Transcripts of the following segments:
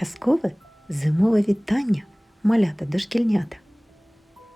Казкове зимове вітання малята дошкільнята.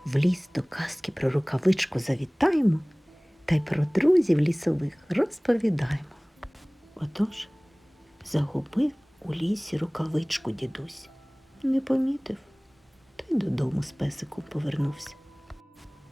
В ліс до казки про рукавичку завітаємо та й про друзів лісових розповідаємо. Отож, загубив у лісі рукавичку дідусь. Не помітив, та й додому з песиком повернувся.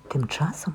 Тим часом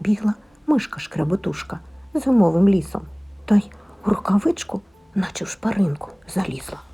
бігла мишка шкряботушка зимовим лісом, та й у рукавичку, наче в шпаринку, залізла.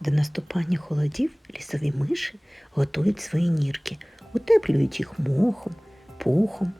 До наступання холодів лісові миші готують свої нірки, утеплюють їх мохом, пухом.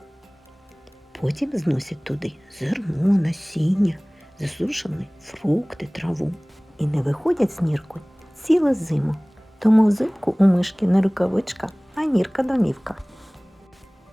Потім зносять туди зерно, насіння, засушені фрукти, траву. І не виходять з ніркою цілу зиму. Тому взимку у мишки не рукавичка, а нірка домівка.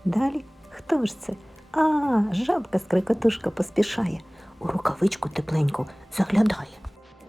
Далі хто ж це? А, жабка скрикотушка поспішає, у рукавичку тепленько заглядає.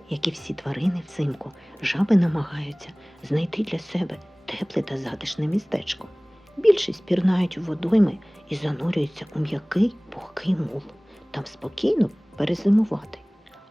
Як і всі тварини взимку, жаби намагаються знайти для себе тепле та затишне містечко. Більшість пірнають у водойми і занурюються у м'який пухкий мул. Там спокійно перезимувати.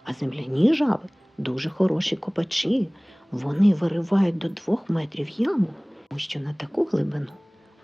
А земляні жаби дуже хороші копачі. Вони виривають до двох метрів яму, тому що на таку глибину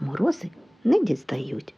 морози не дістають.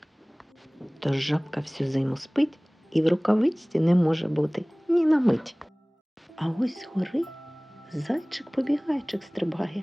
Тож жабка всю зиму спить і в рукавичці не може бути ні на мить. А ось згори зайчик побігайчик стрибає.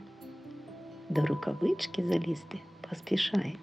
До рукавички залізти поспішає.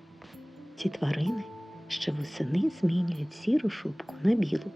Ці тварини ще восени змінюють сіру шубку на білу,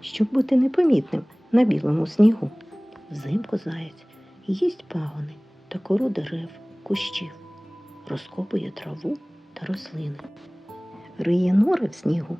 щоб бути непомітним на білому снігу. Взимку заєць їсть пагони та кору дерев, кущів, розкопує траву та рослини, риє нори в снігу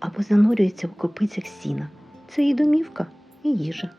або занурюється в копицях сіна. Це і домівка, і їжа.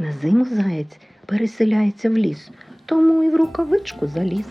На зиму заєць переселяється в ліс, тому і в рукавичку заліз.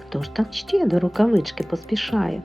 Хто ж так ще до рукавички поспішає?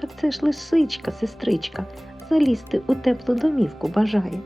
Так це ж лисичка, сестричка, залізти у теплу домівку бажає.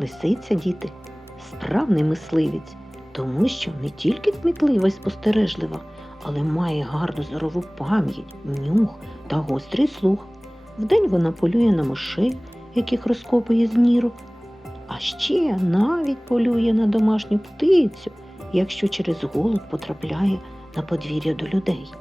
Лисиця, діти, справний мисливець, тому що не тільки кмітлива й спостережлива, але має гарну здорову пам'ять, нюх та гострий слух. Вдень вона полює на мишей, яких розкопує з нірок, а ще навіть полює на домашню птицю, якщо через голод потрапляє на подвір'я до людей.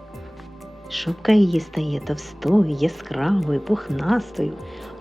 Шубка її стає товстою, яскравою, пухнастою,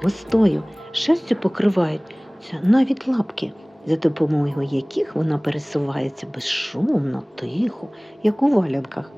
густою, шерстю покриваються навіть лапки, за допомогою яких вона пересувається безшумно, тихо, як у валянках.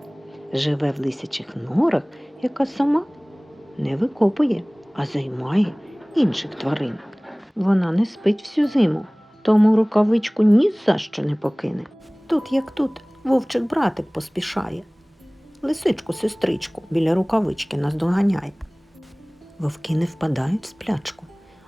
Живе в лисячих норах, яка сама не викопує, а займає інших тварин. Вона не спить всю зиму, тому рукавичку ні за що не покине. Тут, як тут, вовчик братик поспішає. Лисичку, сестричку біля рукавички наздоганяє. Вовки не впадають в сплячку.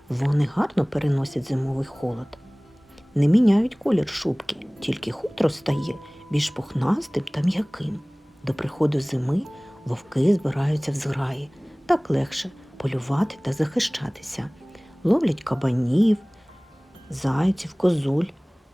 Вони гарно переносять зимовий холод. Не міняють колір шубки, тільки хутро стає більш пухнастим та м'яким. До приходу зими вовки збираються в зграї, так легше полювати та захищатися ловлять кабанів, зайців, козуль,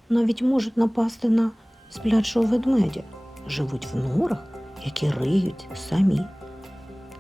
навіть можуть напасти на сплячого ведмедя, живуть в норах, які риють самі,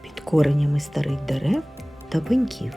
під коренями старих дерев та пеньків.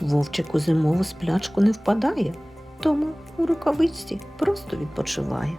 Вовчик у зимову сплячку не впадає, тому у рукавичці просто відпочиває.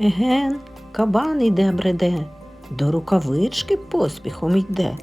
Еген, кабан іде бреде, до рукавички поспіхом йде.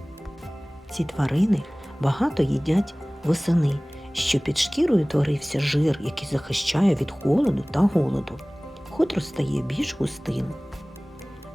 Ці тварини багато їдять восени, що під шкірою творився жир, який захищає від холоду та голоду. Хутро стає більш густим.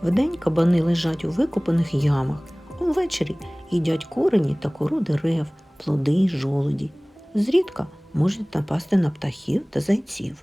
Вдень кабани лежать у викопаних ямах, а ввечері їдять корені та кору дерев, плоди й жолуді. Зрідка можуть напасти на птахів та зайців.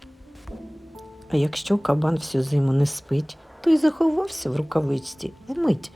А якщо кабан всю зиму не спить, то й заховався в рукавичці вмить.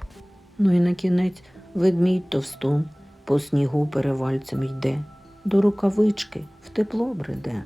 Ну і на кінець ведмідь товстун по снігу перевальцем йде, до рукавички в тепло бреде.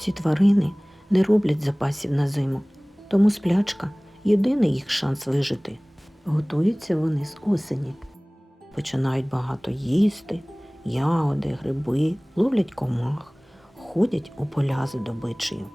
Ці тварини не роблять запасів на зиму, тому сплячка єдиний їх шанс вижити. Готуються вони з осені. Починають багато їсти, ягоди, гриби, ловлять комах, ходять у поля за добичею.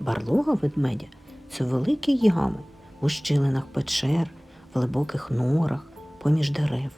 Барлога ведмедя це великі ями в ущелинах печер, в глибоких норах, поміж дерев.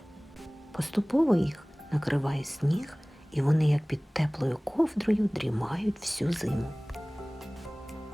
Поступово їх накриває сніг, і вони, як під теплою ковдрою, дрімають всю зиму.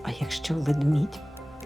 А якщо ведмідь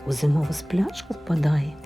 у зимову сплячку впадає,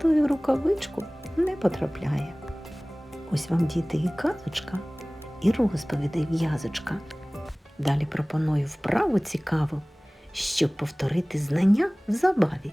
то і в рукавичку не потрапляє. Ось вам, діти, і казочка, і розповіді і в'язочка. Далі пропоную вправу цікаву, щоб повторити знання в забаві.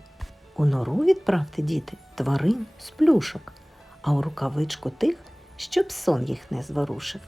У нору відправте діти тварин з плюшок, а у рукавичку тих, щоб сон їх не зворушив.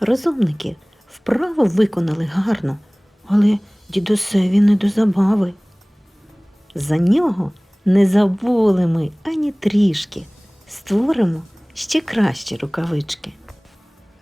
Розумники вправо виконали гарно, але дідусеві не до забави. За нього не забули ми ані трішки. Створимо ще кращі рукавички.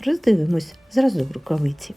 Роздивимось зразу рукавиці.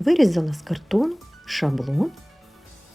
Вирізала з картону шаблон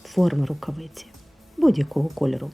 форми рукавиці будь-якого кольору.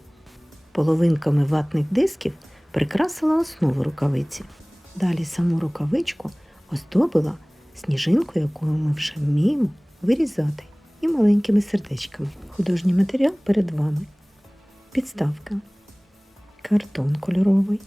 Половинками ватних дисків прикрасила основу рукавиці. Далі саму рукавичку оздобила сніжинкою, яку ми вже вміємо вирізати, і маленькими сердечками. Художній матеріал перед вами. Підставка, картон кольоровий,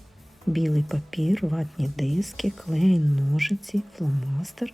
білий папір, ватні диски, клей, ножиці, фломастер,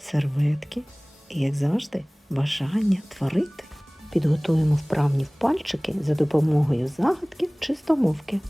серветки і, як завжди, бажання творити. Підготуємо вправні пальчики за допомогою загадки чистомовки.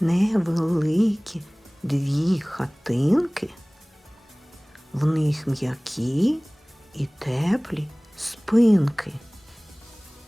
Невеликі дві хатинки, в них м'які і теплі спинки.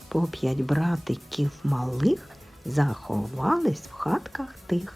По п'ять братиків малих заховались в хатках тих.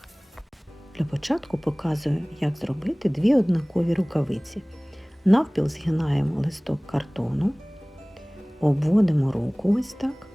Для початку показую, як зробити дві однакові рукавиці. Навпіл згинаємо листок картону, обводимо руку ось так,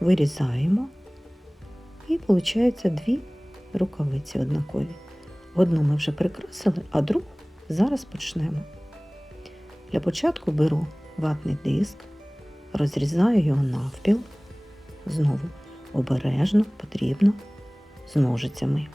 вирізаємо і виходить дві рукавиці однакові. Одну ми вже прикрасили, а другу зараз почнемо. Для початку беру ватний диск, розрізаю його навпіл. Знову обережно потрібно з ножицями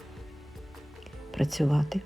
працювати.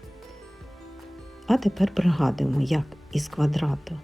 А тепер пригадуємо, як із квадрату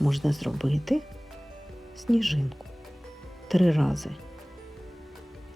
можна зробити сніжинку. Три рази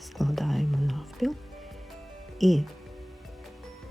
складаємо навпіл і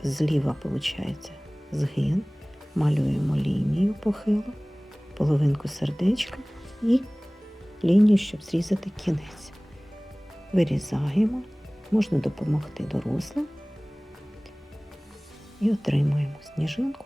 зліва виходить згин, малюємо лінію похилу, половинку сердечка і лінію, щоб зрізати кінець. Вирізаємо, можна допомогти дорослим і отримуємо сніжинку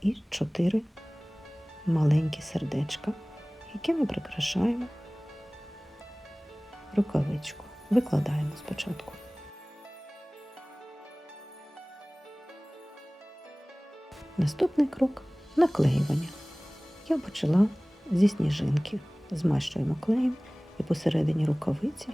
і чотири маленькі сердечка, які ми прикрашаємо рукавичку. Викладаємо спочатку. Наступний крок наклеювання. Я почала зі сніжинки. Змащуємо клеєм і посередині рукавиці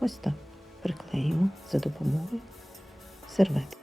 ось так приклеїмо за допомогою серветки.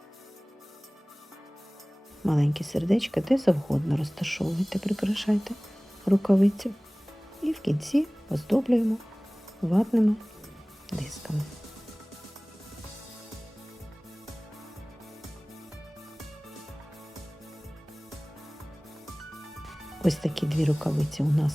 Маленькі сердечка де завгодно розташовуйте, прикрашайте рукавицю і в кінці оздоблюємо ватними дисками. Ось такі дві рукавиці у нас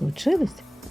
вийшли.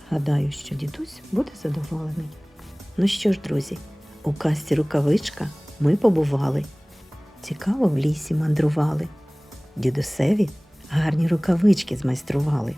Гадаю, що дідусь буде задоволений. Ну що ж, друзі, у касті рукавичка ми побували. Цікаво в лісі мандрували. Дідусеві гарні рукавички змайстрували.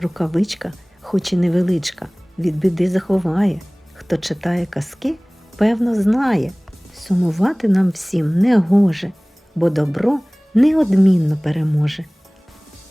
Рукавичка, хоч і невеличка, від біди заховає. Хто читає казки, певно, знає. Сумувати нам всім не гоже, бо добро неодмінно переможе.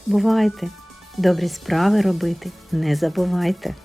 Бувайте, добрі справи робити не забувайте.